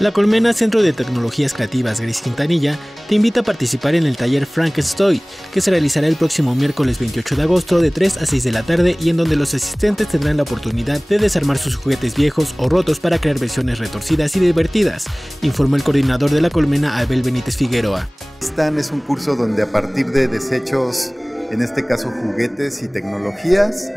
La Colmena Centro de Tecnologías Creativas Gris Quintanilla te invita a participar en el taller Frankenstein, que se realizará el próximo miércoles 28 de agosto de 3 a 6 de la tarde y en donde los asistentes tendrán la oportunidad de desarmar sus juguetes viejos o rotos para crear versiones retorcidas y divertidas, informó el coordinador de la Colmena Abel Benítez Figueroa. Stan es un curso donde a partir de desechos, en este caso juguetes y tecnologías,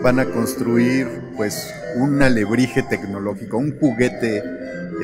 van a construir pues un alebrije tecnológico, un juguete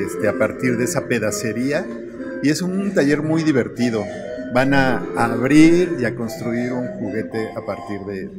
este, a partir de esa pedacería. Y es un taller muy divertido. Van a abrir y a construir un juguete a partir de...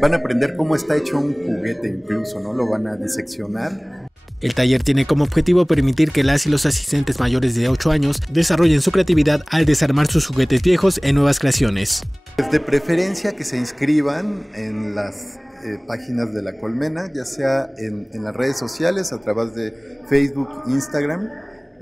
Van a aprender cómo está hecho un juguete incluso, ¿no? Lo van a diseccionar. El taller tiene como objetivo permitir que las y los asistentes mayores de 8 años desarrollen su creatividad al desarmar sus juguetes viejos en nuevas creaciones. Es de preferencia que se inscriban en las eh, páginas de la colmena, ya sea en, las redes sociales, a través de Facebook, Instagram,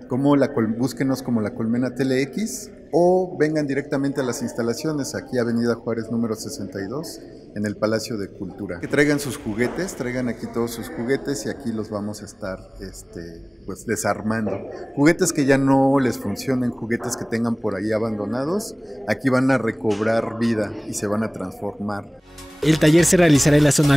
como la, búsquenos como la colmena TeleX o vengan directamente a las instalaciones, aquí Avenida Juárez número 62, en el Palacio de Cultura. Que traigan sus juguetes, traigan aquí todos sus juguetes y aquí los vamos a estar este, pues, desarmando. Juguetes que ya no les funcionen, juguetes que tengan por ahí abandonados, aquí van a recobrar vida y se van a transformar. El taller se realizará en la zona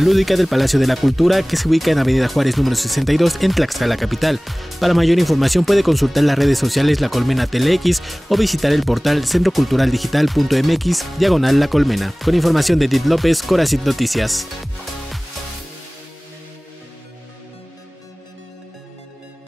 lúdica del Palacio de la Cultura, que se ubica en Avenida Juárez número 62 en Tlaxcala capital. Para mayor información puede consultar las redes sociales La Colmena TeleX o visitar el portal centroculturaldigital.mx diagonal La Colmena. Con información de Edith López, Coracit Noticias.